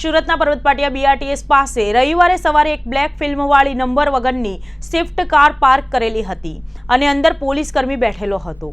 સુરતના પર્વત પાટિયા બીઆરટીએસ પાસે રવિવારે સવારે એક બ્લેક ફિલ્મવાળી નંબર વગરની સ્વિફ્ટ કાર પાર્ક કરેલી હતી અને અંદર પોલીસકર્મી બેઠેલો હતો.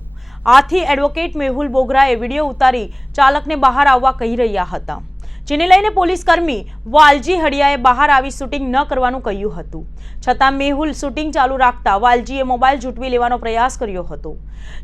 આથી એડવોકેટ મેહુલ બોગરાએ વીડિયો ઉતારી ચાલકને બહાર આવવા કહી રહ્યા હતા. જેને લઈને પોલીસ કર્મી વાલજી હડિયાએ બહાર આવી શૂટિંગ ન કરવાનું કહ્યું હતું. છતાં મેહુલ શૂટિંગ ચાલુ રાખતા વાલજીએ મોબાઈલ ઝૂંટવી લેવાનો પ્રયાસ કર્યો હતો.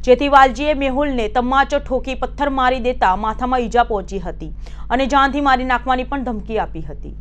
જેથી વાલજીએ મેહુલને તમાચો ઠોકી પથ્થર મારી દેતા માથામાં ઈજા પહોંચી હતી અને જાનથી મારી નાખવાની પણ ધમકી આપી હતી.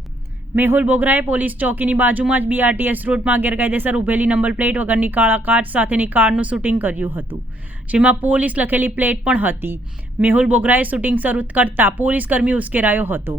મેહુલ બોગરાએ પોલીસ ચોકીની બાજુમાં જ બીઆરટીએસ રૂટમાં ગેરકાયદેસર ઉભેલી નંબર પ્લેટ વગરની કાળા કાર્ડ સાથેની કારનું શૂટિંગ કર્યું હતું, જેમાં પોલીસ લખેલી પ્લેટ પણ હતી. મેહુલ બોગરાએ શૂટિંગ શરૂ કરતા પોલીસ કર્મી ઉશ્કેરાયો હતો.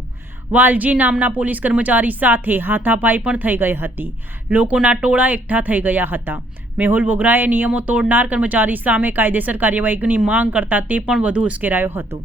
વાલજી નામના પોલીસ કર્મચારી સાથે હાથાપાઈ પણ થઈ ગઈ હતી. લોકોના ટોળા એકઠા થઈ ગયા હતા. મેહુલ બોગરાએ નિયમો તોડનાર કર્મચારી સામે કાયદેસર કાર્યવાહીની માંગ કરતા તે પણ વધુ ઉશ્કેરાયો હતો.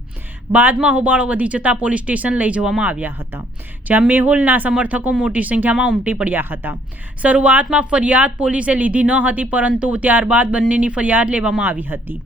બાદમાં હોબાળો વધી જતા પોલીસ સ્ટેશન લઈ જવામાં આવ્યા હતા, જ્યાં મેહુલના સમર્થકો મોટી સંખ્યામાં ઉમટી પડ્યા હતા. શરૂઆતમાં ફરિયાદ પોલીસે લીધી ન હતી, પરંતુ ત્યારબાદ બંનેની ફરિયાદ લેવામાં આવી હતી.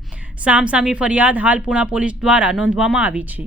સામસામી ફરિયાદ હાલ પુણા પોલીસ દ્વારા નોંધવામાં આવી છે.